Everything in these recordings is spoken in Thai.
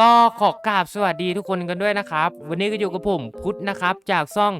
ก็ขอกราบสวัสดีทุกคนกันด้วยนะครับ วันนี้ก็อยู่กับผมพุทธนะครับ จากซ่อง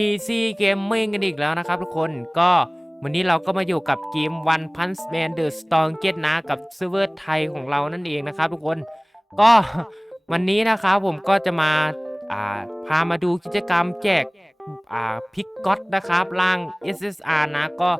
Easy Gaming กันอีกแล้วนะครับทุกคนก็วันนี้เราก็มาอยู่กับเกม One Punch Man The s t r o n g e t นะกับเซิร์ฟเวอร์ไทยของเรานั่นเองนะครับทุกคนก็วันนี้นะครับผมก็จะมาาพามาดูกิจกรรมแจกพิกก๊อตนะครับร่าง SSR นะก็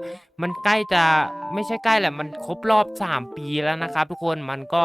มันใกล้จะไม่ใช่ใกล้แหละมันครบรอบ 3 ปีแล้วนะครับทุกคนมันก็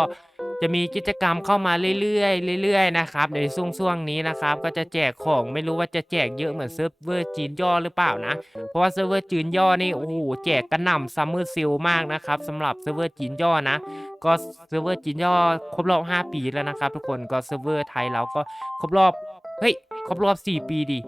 จะมีกิจกรรมเข้ามาเรื่อยๆเรื่อยๆนะครับในช่วงๆนี้นะครับ ก็จะแจกของไม่รู้ว่าจะแจกเยอะเหมือนเซิร์ฟเวอร์จีนย่อหรือเปล่านะ เพราะว่าเซิร์ฟเวอร์จีนย่อนี่โอ้โหแจกกระหน่ำซัมเมอร์ซิลมากนะครับสำหรับเซิร์ฟเวอร์จีนย่อนะ ก็เซิร์ฟเวอร์จีนย่อครบรอบ 5 ปีแล้วนะครับ ทุกคนก็เซิร์ฟเวอร์ไทยเราก็ครบรอบเฮ้ยครบรอบ 4 ปีดิ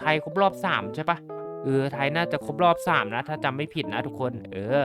ไทยครบรอบ 3 ใช่ปะ เออไทยน่าจะครบรอบ3นะถ้าจำไม่ผิดนะทุกคน เออ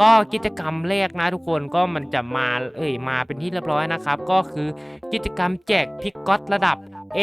ก็กิจกรรมแรกนะทุกคนก็มันจะมา เอ่ยมาเป็นที่เรียบร้อยนะครับ ก็คือกิจกรรมแจกพิกก๊อตระดับ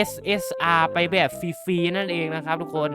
SSR ไปแบบฟรีๆนั่นเองนะครับทุกคน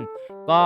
ก็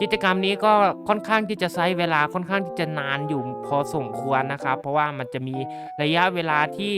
กิจกรรมนี้ก็ค่อนข้างที่จะใช้เวลาค่อนข้างที่จะนานอยู่พอสมควรนะครับ เพราะว่ามันจะมีระยะเวลาที่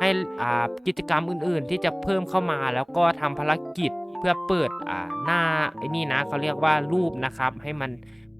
ให้กิจกรรมอื่น ๆ ที่จะเพิ่มเข้ามา แล้วก็ทำภารกิจ เพื่อเปิดอ่าหน้าไอ้นี่นะเขาเรียกว่ารูปนะครับ ให้มัน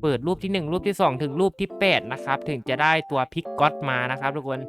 เปิดรูปที่ 1 รูปที่ 2 ถึงรูปที่ 8 นะครับ ถึงจะได้ตัวพิกก๊อตมานะครับ ทุกคน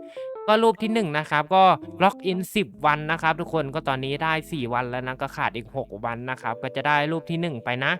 ก็รูปที่1นะครับก็ล็อกอิน 10 วันนะครับ ทุกคนก็ตอนนี้ได้ 4 วันแล้วนะก็ขาดอีก 6 วันนะครับ ก็จะได้รูปที่ 1 ไปนะ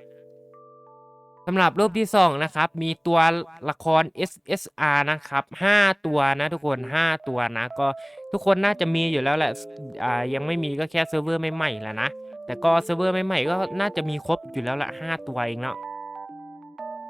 สำหรับรูปที่2นะครับมีตัวละคร SSR นะครับ5ตัวนะทุกคน 5 ตัวนะ ก็ทุกคนน่าจะมีอยู่แล้วแหละอ่ายังไม่มีก็แค่เซิร์ฟเวอร์ใหม่ๆแหละนะ แต่ก็เซิร์ฟเวอร์ใหม่ๆก็น่าจะมีครบอยู่แล้วละ5ตัวเองเนาะ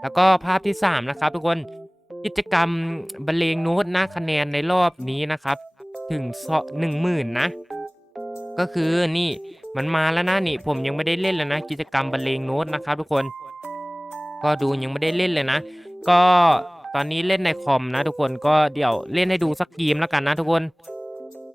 แล้วก็ภาพที่ 3 นะครับ ทุกคนกิจกรรมบรรเลงโน้ตนะคะแนนในรอบนี้นะครับ ถึงหนึ่งหมื่นนะ ก็คือนี่มันมาแล้วนะนี่ผมยังไม่ได้เล่นเลยนะ กิจกรรมบรรเลงโน้ตนะครับ ทุกคน ก็ดูยังไม่ได้เล่นเลยนะ ก็ตอนนี้เล่นในคอมนะ ทุกคนก็เดี๋ยวเล่นให้ดูสักเกมแล้วกันนะ ทุกคน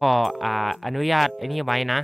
ขออ่าอนุญาตไอ้นี่ไว้นะ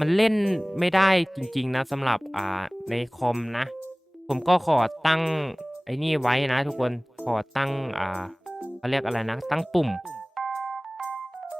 มันเล่นไม่ได้จริงๆนะสำหรับอ่าในคอมนะ ผมก็ขอตั้งไอ้นี่ไว้นะ ทุกคนขอตั้งอ่าเขาเรียกอะไรนะ ตั้งปุ่ม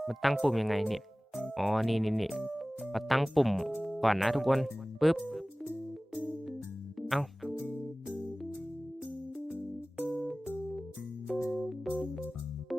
มันตั้งปุ่มยังไงเนี่ยอ๋อนี่นี่นี่ขอตั้งปุ่มก่อนนะทุกคนปึ๊บเอา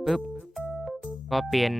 ปึ๊บก็เป็น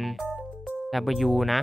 W นะ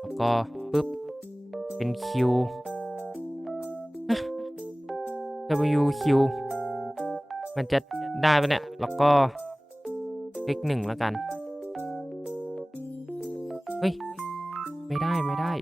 แล้วก็ เป็น Q WQ มันจะได้ปะเนี่ย แล้วก็เลขหนึ่งแล้วกัน เฮ้ย ไม่ได้ไม่ได้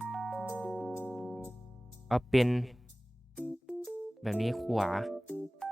เอาเป็น แบบนี้ขวา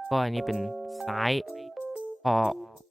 ก็อันนี้เป็นซ้ายขอ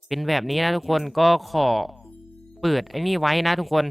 เป็นแบบนี้นะทุกคนก็ขอเปิดไอ้นี่ไว้นะทุกคน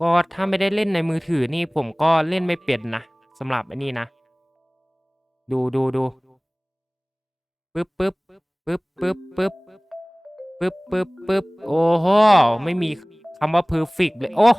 ก็ถ้าไม่ได้เล่นในมือถือนี่ผมก็เล่นไม่เป็นนะสำหรับไอ้นี่นะ ดูดูดูปึ๊บปึ๊บปึ๊บปึ๊บปึ๊บปึ๊บปึ๊บปึ๊บโอ้โหไม่มีคำว่า perfect เลย โอ้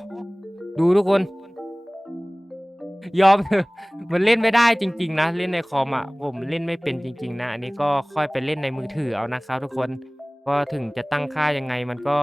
ดูทุกคน ยอมเถอะมันเล่นไม่ได้จริง ๆ นะ เล่นในคอมอะผมเล่นไม่เป็นจริง ๆ นะ อันนี้ก็ค่อยไปเล่นในมือถือเอานะครับทุกคนก็ถึงจะตั้งค่ายังไงมันก็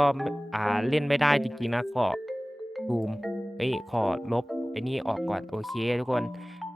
อ่าเล่นไม่ได้จริงๆนะขอ ซูมเอ้ยขอลบไอ้นี่ออกก่อนโอเคทุกคน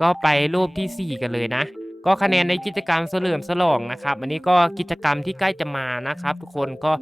ก็ไปรูปที่ 4 กันเลยนะ ก็คะแนนในกิจกรรมเฉลิมฉลองนะครับ อันนี้ก็กิจกรรมที่ใกล้จะมานะครับ ทุกคนก็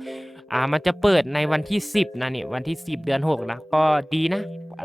อ่ามันจะเปิดในวันที่ 10นะเนี่ยวันที่ 10 เดือน 6 นะ ก็ดีนะ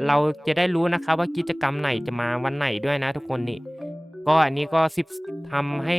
เราจะได้รู้นะครับว่ากิจกรรมไหนจะมาวันไหนด้วยนะ ทุกคนนี่ก็อันนี้ก็10ทำให้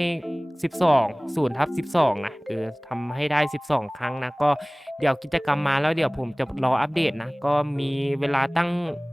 12ศูนย์ทับ12 นะเออทำให้ได้ 12 ครั้งนะ ก็เดี๋ยวกิจกรรมมาแล้วเดี๋ยวผมจะรออัปเดตนะ ก็มีเวลาตั้ง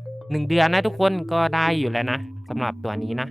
1 เดือนนะทุกคนก็ได้อยู่แล้วนะสำหรับตัวนี้นะ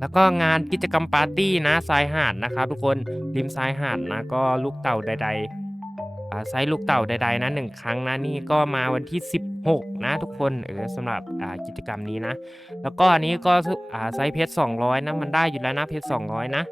แล้วก็งานกิจกรรมปาร์ตี้นะทรายหาดนะครับทุกคนริมทรายหาดนะ ก็ลูกเต่าใดๆอ่าไซส์ลูกเต่าใด ๆ นะหนึ่งครั้งนะนี่ก็มาวันที่16นะทุกคนเออสำหรับอ่ากิจกรรมนี้นะ แล้วก็อันนี้ก็อ่าไซส์เพชร200นะมันได้อยู่แล้วนะเพชร200 นะ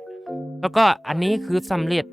แล้วก็อันนี้คือสำเร็จ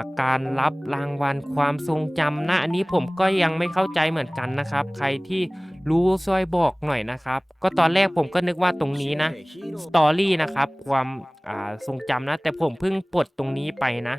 าการรับรางวัลความทรงจำนะ อันนี้ผมก็ยังไม่เข้าใจเหมือนกันนะครับ ใครที่รู้ช่วยบอกหน่อยนะครับ ก็ตอนแรกผมก็นึกว่าตรงนี้นะสตอรี่นะครับ ความอ่าทรงจำนะ แต่ผมเพิ่งปลดตรงนี้ไปนะ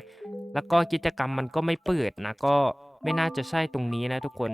แล้วก็กิจกรรมมันก็ไม่เปิดนะ ก็ไม่น่าจะใช่ตรงนี้นะทุกคน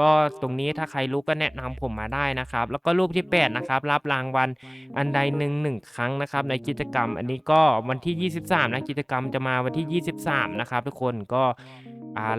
ก็ตรงนี้ถ้าใครรู้ก็แนะนำผมมาได้นะครับ แล้วก็รูปที่ 8 นะครับ รับรางวัลอันใดหนึ่งหนึ่งครั้งนะครับ ในกิจกรรม อันนี้ก็วันที่ 23 นะกิจกรรมจะมาวันที่ 23 นะครับ ทุกคนก็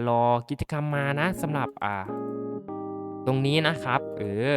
รอกิจกรรมมานะสำหรับตรงนี้นะครับ เออ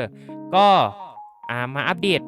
ก็อามาอัปเดต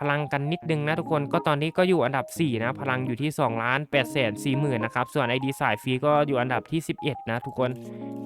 พลังกันนิดนึงนะทุกคนก็ตอนนี้ก็อยู่อันดับ 4 นะ พลังอยู่ที่2ล้าน8แสน4หมื่นนะครับส่วน ID สายฟรีก็อยู่อันดับที่ 11 นะทุกคน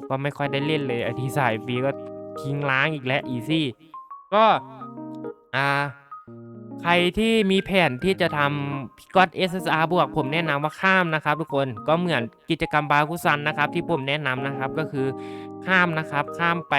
ก็ไม่ค่อยได้เล่นเลย ID สายฟรีก็ทิ้งล้างอีกแล้วอีซี่ก็อ่าใครที่มีแผนที่จะทำพิกอต SSR บวกผมแนะนำว่าข้ามนะครับ ทุกคนก็เหมือนกิจกรรมบาคุซันนะครับที่ผมแนะนำนะครับก็คือข้ามนะครับข้ามไป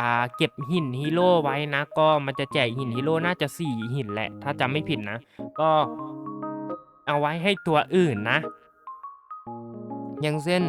อ่าเก็บหินฮีโร่ไว้นะ ก็มันจะแจกหินฮีโร่น่าจะ4หินแหละ ถ้าจำไม่ผิดนะ ก็เอาไว้ให้ตัวอื่นนะ อย่างเช่น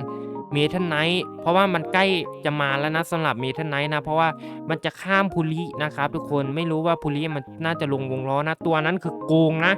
เมทัลไนท์เพราะว่ามันใกล้จะมาแล้วนะสำหรับเมทัลไนท์นะ เพราะว่ามันจะข้ามพูลินะครับ ทุกคนไม่รู้ว่าพูลิมันน่าจะลงวงล้อนะ ตัวนั้นคือโกงนะ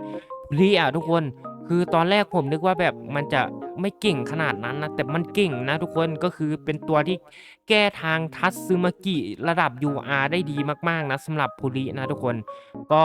พูลิอะทุกคน คือตอนแรกผมนึกว่าแบบมันจะไม่เก่งขนาดนั้นนะ แต่มันเก่งนะทุกคนก็คือเป็นตัวที่แก้ทางทัตซึมากิระดับ UR ได้ดีมากๆนะสำหรับพูลินะทุกคนก็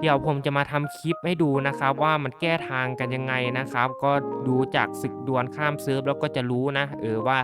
เดี๋ยวผมจะมาทำคลิปให้ดูนะครับว่ามันแก้ทางกันยังไงนะครับ ก็ดูจากศึกดวลข้ามเซิร์ฟแล้วก็จะรู้นะ เออว่า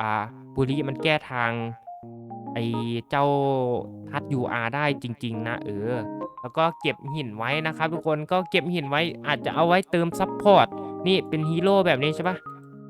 อ่าบุรีมันแก้ทางไอเจ้าทัดยูอาได้จริง ๆ นะ เออ แล้วก็เก็บหินไว้นะครับ ทุกคนก็เก็บหินไว้อาจจะเอาไว้เติมซับพอร์ตนี่เป็นฮีโร่แบบนี้ใช่ปะ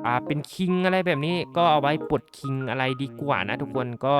อ่าเป็นคิงอะไรแบบนี้ก็เอาไว้ปลดคิงอะไรดีกว่านะ ทุกคนก็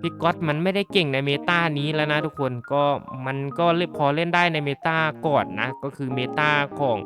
พี่ก๊อตมันไม่ได้เก่งในเมตานี้แล้วนะทุกคนก็มันก็เล่นพอเล่นได้ในเมตาก่อนนะ ก็คือเมตาของ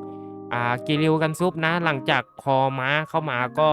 อ่าเกเรวกันซุปนะ หลังจากคอม้าเข้ามาก็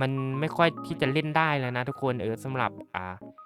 มันไม่ค่อยที่จะเล่นได้แล้วนะทุกคนเออสำหรับอ่าไ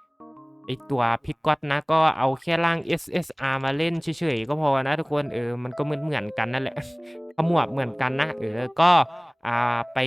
อตัวพิกก๊อตนะก็เอาแค่ร่าง SSR มาเล่นเฉยๆก็พอนะทุกคนเออมันก็เหมือนเหมือนกันนั่นแหละขมวบเหมือนกันนะเออก็อ่าไป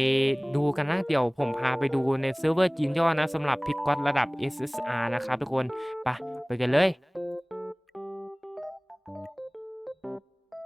ดูกันนะเดี๋ยวผมพาไปดูในเซิร์ฟเวอร์จีนย่อนะสำหรับพิกก๊อตระดับ SSR นะครับทุกคนไปไปกันเลย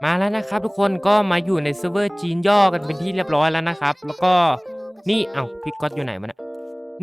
มาแล้วนะครับทุกคนก็มาอยู่ในเซิร์ฟเวอร์จีนย่อกันเป็นที่เรียบร้อยแล้วนะครับ แล้วก็นี่เอ้าพิกก๊อตอยู่ไหนมันอะ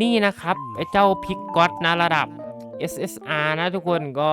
นี่นะครับไอ้เจ้าพิกก๊อตนะระดับ SSR นะทุกคนก็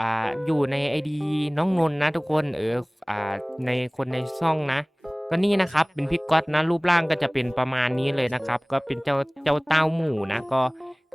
อ่าอยู่ใน ID น้องนนท์นะทุกคนเอออ่าในคนในช่องนะก็นี่นะครับเป็นพิกก๊อตนะรูปร่างก็จะเป็นประมาณนี้เลยนะครับ ก็เป็นเจ้าเจ้าเต้าหมูนะก็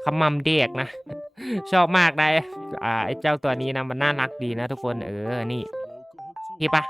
ขมำเด็กนะ ชอบมากได้อ่าไอเจ้าตัวนี้นะมันน่ารักดีนะทุกคนเออนี่ที่ปะ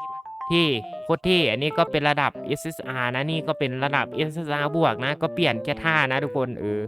ที่โคตรที่อันนี้ก็เป็นระดับ SSR นะนี่ก็เป็นระดับ SSR บวกนะ ก็เปลี่ยนแค่ท่านะทุกคนเออ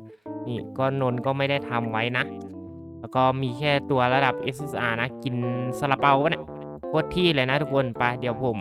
นี่ก็นนท์ก็ไม่ได้ทำไว้นะ แล้วก็มีแค่ตัวระดับ SSR นะ กินซาลาเปาเนี่ยโคตรที่เลยนะทุกคนไปเดี๋ยวผม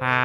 พา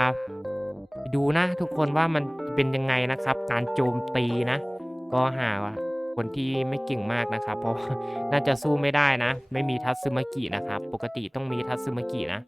ไปดูนะทุกคนว่ามันเป็นยังไงนะครับ การโจมตีนะ ก็หาว่าคนที่ไม่เก่งมากนะครับ เพราะน่าจะสู้ไม่ได้นะ ไม่มีทัตซึมากินะครับ ปกติต้องมีทัตซึมากินะ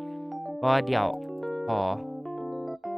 ก็เดี๋ยวขอ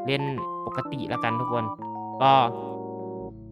เล่นปกติแล้วกันทุกคน ก็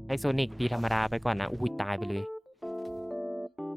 ให้โซนิกตีธรรมดาไปก่อนนะอุ้ยตายไปเลย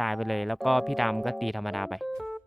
ตายไปเลย แล้วก็พี่ดำก็ตีธรรมดาไป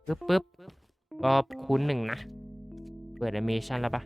ปึ๊บปึ๊บก็คูณหนึ่งนะ เปิดแอนิเมชันแล้วปะ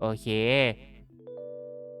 โอเค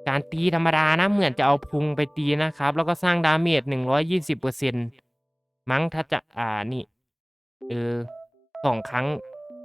การตีธรรมดานะ เหมือนจะเอาพุงไปตีนะครับ แล้วก็สร้างดาเมจหนึ่งร้อยยี่สิบเปอร์เซ็นมั้งถ้าจะอ่านี่เออสองครั้ง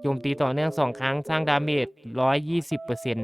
โจมตีต่อเนื่องสองครั้งสร้างดาเมจร้อยยี่สิบเปอร์เซ็น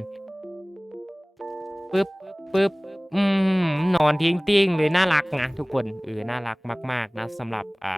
ปึ๊บปึ๊บ อืมนอนทิ้งติ้งเลยน่ารักนะทุกคนเออน่ารักมาก ๆ นะสำหรับอ่า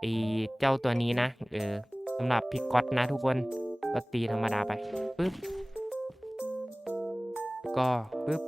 ไอเจ้าตัวนี้นะเออสำหรับพิกก๊อตนะทุกคนก็ตีธรรมดาไปปึ๊บก็ปึ๊บ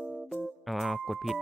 เอาเอากดผิด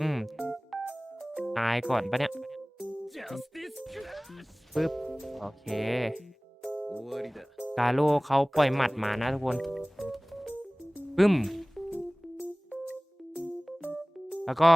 อืมตายก่อนปะเนี่ยปึ๊บโอเคกาโลเขาปล่อยหมัดมานะทุกคนปึ้ม แล้วก็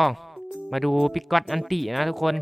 มาดูปิกกอตอันตินะทุกคน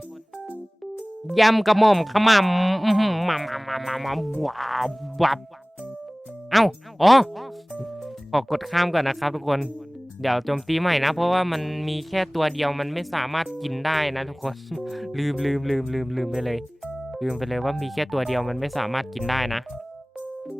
ยำกระหม่อมขมำมามามามามาว้าววับเอ้าอ๋อขอกดข้ามก่อนนะครับ ทุกคน เดี๋ยวโจมตีใหม่นะ เพราะว่ามันมีแค่ตัวเดียวมันไม่สามารถกินได้นะ ทุกคนลืมลืมลืมลืมลืมไปเลย ลืมไปเลยว่ามีแค่ตัวเดียวมันไม่สามารถกินได้นะ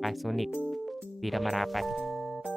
ไปโซนิกตีธรรมดาไป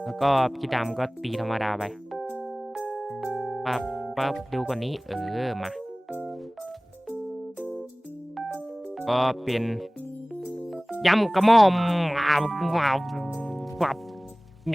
แล้วก็พี่ดำก็ตีธรรมดาไปปั๊บ ก็ดูกว่านี้ เออมา ก็เป็นยำกระหม่อมอ้าวว้าววับ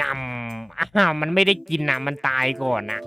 ยำอ้าวมันไม่ได้กินนะมันตายก่อนนะ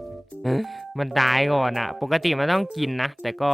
มันตายก่อนนะปกติมันต้องกินนะ แต่ก็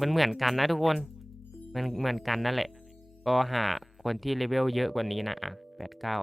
มันเหมือนกันนะทุกคนมันเหมือนกันนั่นแหละ ก็หาคนที่เลเวลเยอะกว่านี้นะอะแปดเก้า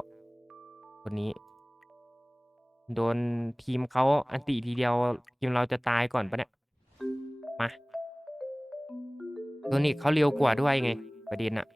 คนนี้ โดนทีมเขาอันติทีเดียว ทีมเราจะตายก่อนปะเนี่ย มาตัวนี้เขาเร็วกว่าด้วยไง ประเด็นอะ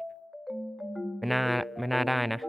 ไม่น่าไม่น่าได้นะ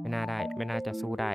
ไม่น่าได้ ไม่น่าจะสู้ได้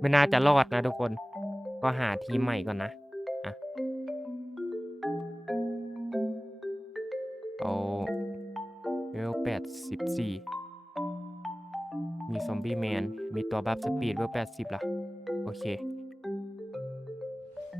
ไม่น่าจะรอดนะทุกคน ก็หาทีมใหม่ก่อนนะอะเอาเลเวลแปดสิบสี่ มีซอมบี้แมน มีตัวบัฟสปีดเวลแปดสิบละโอเค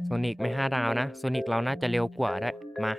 โซนิกไม่ห้าดาวนะโซนิกเราน่าจะเร็วกว่าได้มา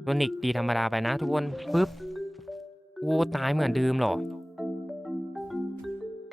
โซนิกตีธรรมดาไปนะทุกคนปึ๊บโอ้ตายเหมือนเดิมหรอ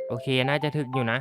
โอเคน่าจะถึกอยู่นะ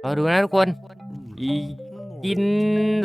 เราดูนะทุกคน อีกิน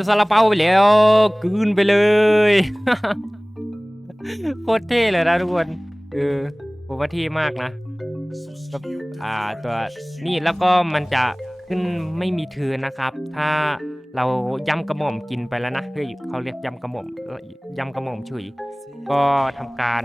ซาลาเปาไปแล้วกืนไปเลย โคตรเท่เลยนะทุกคนเออผมว่าเท่มากนะก็อ่าตัวนี่แล้วก็มันจะขึ้นไม่มีเทือนนะครับ ถ้าเรายำกระหม่อมกินไปแล้วนะเฮ้ยเขาเรียกยำกระหม่อมเอ้ยยำกระหม่อมฉุย ก็ทำการ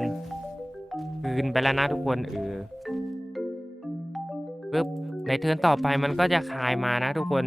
คืนไปแล้วนะทุกคนเออปึ๊บในเทิร์นต่อไปมันก็จะคายมานะทุกคน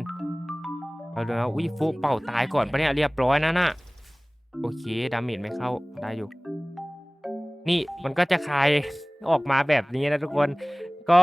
เอาดูนะอุ้ยฟุเป่าตายก่อนปะเนี่ยเรียบร้อยนะน่ะโอเคดาเมจไม่เข้าได้อยู่ นี่มันก็จะคลายออกมาแบบนี้นะทุกคน ก็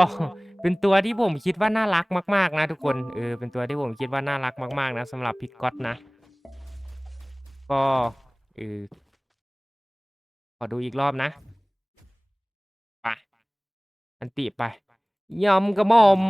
เป็นตัวที่ผมคิดว่าน่ารักมากๆนะทุกคนเออเป็นตัวที่ผมคิดว่าน่ารักมากๆนะสำหรับพิกก๊อตนะ ก็เออขอดูอีกรอบนะไปอันติไปยำกระหม่อม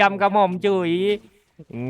ยำกระหม่อมจุ๋ย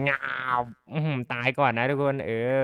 งาวอื้อหือตายก่อนนะทุกคน เออ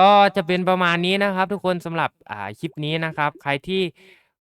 ก็จะเป็นประมาณนี้นะครับ ทุกคนสำหรับอ่าคลิปนี้นะครับ ใครที่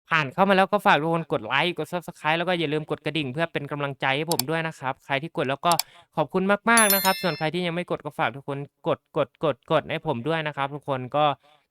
ผ่านเข้ามาแล้วก็ฝากทุกคนกดไลค์กด Subscribe แล้วก็อย่าลืมกดกระดิ่งเพื่อเป็นกำลังใจให้ผมด้วยนะครับ ใครที่กดแล้วก็ขอบคุณมากๆนะครับ ส่วนใครที่ยังไม่กดก็ฝากทุกคนกดกดกดกดให้ผมด้วยนะครับ ทุกคนก็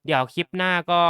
เดี๋ยวคลิปหน้าก็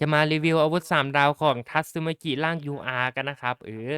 จะมารีวิวอาวุธสามดาวของทัตสึมกิร่าง UR กันนะครับเออ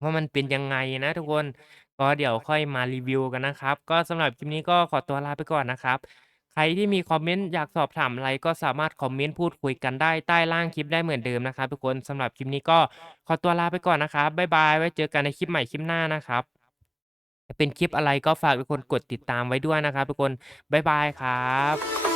ว่ามันเป็นยังไงนะทุกคน ก็เดี๋ยวค่อยมารีวิวกันนะครับ ก็สำหรับคลิปนี้ก็ขอตัวลาไปก่อนนะครับ ใครที่มีคอมเมนต์อยากสอบถามอะไรก็สามารถคอมเมนต์พูดคุยกันได้ใต้ล่างคลิปได้เหมือนเดิมนะครับ ทุกคนสำหรับคลิปนี้ก็ขอตัวลาไปก่อนนะครับบ๊ายบายไว้เจอกันในคลิปใหม่คลิปหน้านะครับเป็นคลิปอะไรก็ฝากทุกคนกดติดตามไว้ด้วยนะครับ ทุกคนบ๊ายบายครับ